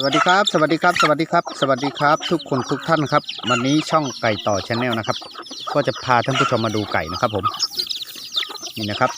สวัสดีครับ สวัสดีครับ สวัสดีครับ สวัสดีครับ ทุกคนทุกท่านครับ วันนี้ช่องไก่ต่อชาแนลนะครับ ก็จะพาท่านผู้ชมมาดูไก่นะครับผม นี่นะครับ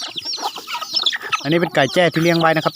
อันนี้เป็นไก่แจ้ที่เลี้ยงไว้นะครับ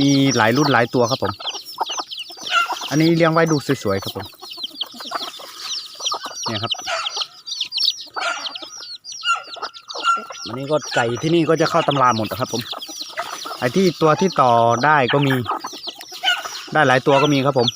มีหลายรุ่นหลายตัวครับผม อันนี้เลี้ยงไว้ดูสวยๆครับผม เนี่ยครับอันนี้ก็ไก่ที่นี่ก็จะเข้าตำราหมดครับผม ไอ้ที่ตัวที่ต่อได้ก็มี ได้หลายตัวก็มีครับผม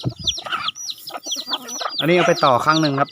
อันนี้เอาไปต่อครั้งหนึ่งครับ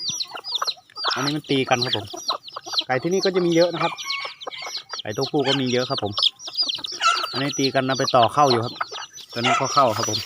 อันนี้มันตีกันครับผม ไก่ที่นี่ก็จะมีเยอะนะครับ ไก่ตัวผู้ก็มีเยอะครับผม อันนี้ตีกันเอาไปต่อเข้าอยู่ครับ ตัวนี้ก็เข้าครับผม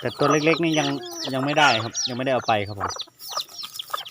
แต่ตัวเล็กๆนี่ยังยังไม่ได้ครับ ยังไม่ได้เอาไปครับผม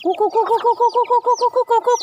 กุ๊กกุ๊กกุ๊กกุ๊กกุ๊กกุ๊กกุ๊กกุ๊กกุ๊กกุ๊กกุ๊กกุ๊ก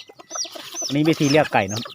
อันนี้วิธีเรียกไก่นะครับ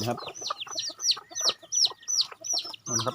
นะครับนะครับ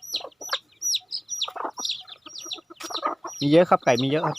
มีเยอะครับไก่มีเยอะครับ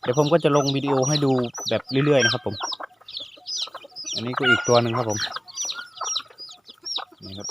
เดี๋ยวผมก็จะลงวิดีโอให้ดูแบบเรื่อยๆนะครับ ผม อันนี้ก็อีกตัวหนึ่งครับผมนี่ครับ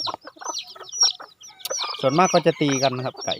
ส่วนมากก็จะตีกันนะครับ ไก่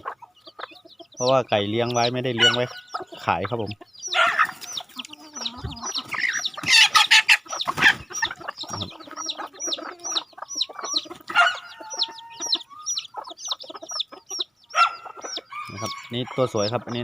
เพราะว่าไก่เลี้ยงไว้ไม่ได้เลี้ยงไว้ขายครับผม ครับนี่ตัวสวยครับ อันนี้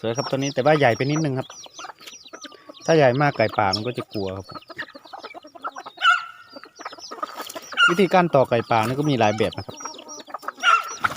สวยครับตัวนี้แต่ว่าใหญ่ไปนิดนึงครับ ถ้าใหญ่มากไก่ป่ามันก็จะกลัวครับ วิธีการต่อไก่ป่านี่ก็มีหลายแบบนะครับ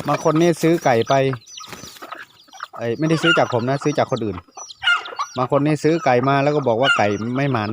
บางคนนี่ซื้อไก่ไปไอ้ไม่ได้ซื้อจากผมนะ ซื้อจากคนอื่น บางคนนี่ซื้อไก่มาแล้วก็บอกว่าไก่ไม่หมัน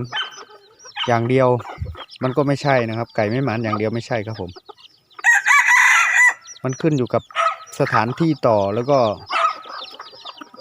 อย่างเดียว มันก็ไม่ใช่นะครับ ไก่ไม่หมันอย่างเดียวไม่ใช่ครับผม มันขึ้นอยู่กับ สถานที่ต่อแล้วก็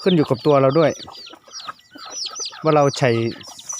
ขึ้นอยู่กับตัวเราด้วย ว่าเราใส่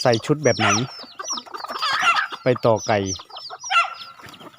ใส่ชุดแบบไหน ไปต่อไก่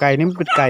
ไก่นี่มันเป็นไก่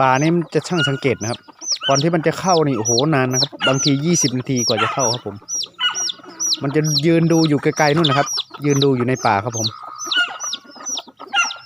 ป่านี่มันจะช่างสังเกตนะครับ ก่อนที่มันจะเข้านี่โอ้โหนานนะครับ บางทียี่สิบนาทีกว่าจะเข้าครับผม มันจะยืนดูอยู่ไกลๆนู่นนะครับ ยืนดูอยู่ในป่าครับผม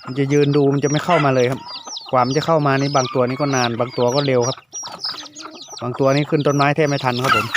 มันจะยืนดูมันจะไม่เข้ามาเลยครับ กว่ามันจะเข้ามานี่บางตัวนี่ก็นาน บางตัวก็เร็วครับ บางตัวนี่ขึ้นต้นไม้แทบไม่ทันครับผม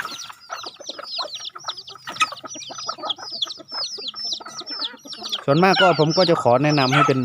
ส่วนมากก็ผมก็จะขอแนะนำให้เป็น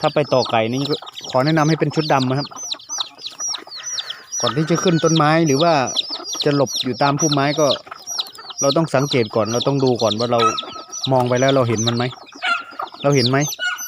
ถ้าไปต่อไก่นี่ก็ขอแนะนำให้เป็นชุดดำนะครับ ก่อนที่จะขึ้นต้นไม้หรือว่าจะหลบอยู่ตามพุ่มไม้ก็ เราต้องสังเกตก่อนเราต้องดูก่อนว่าเรามองไปแล้วเราเห็นมันไหมเราเห็นไหม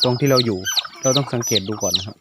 ตรงที่เราอยู่ เราต้องสังเกตดูก่อนนะครับ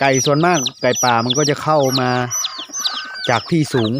ไก่ส่วนมากไก่ป่ามันก็จะเข้ามาจากที่สูง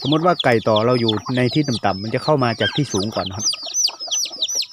สมมติว่าไก่ต่อเราอยู่ในที่ต่ำๆมันจะเข้ามาจากที่สูงก่อนครับ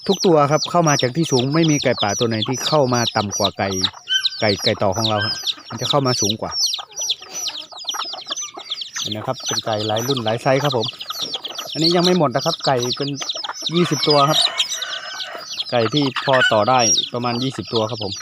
ทุกตัวครับเข้ามาจากที่สูง ไม่มีไก่ป่าตัวไหนที่เข้ามาต่ำกว่าไก่ไก่ไก่ต่อของเราครับมันจะเข้ามาสูงกว่าเห็นนะครับ เป็นไก่หลายรุ่นหลายไซส์ครับผม อันนี้ยังไม่หมดนะครับ ไก่เป็นยี่สิบตัวครับ ไก่ที่พอต่อได้ประมาณยี่สิบตัวครับผม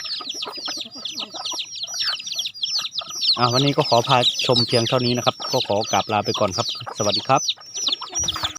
อ่าวันนี้ก็ขอพาชมเพียงเท่านี้นะครับ ก็ขอกราบลาไปก่อนครับ สวัสดีครับ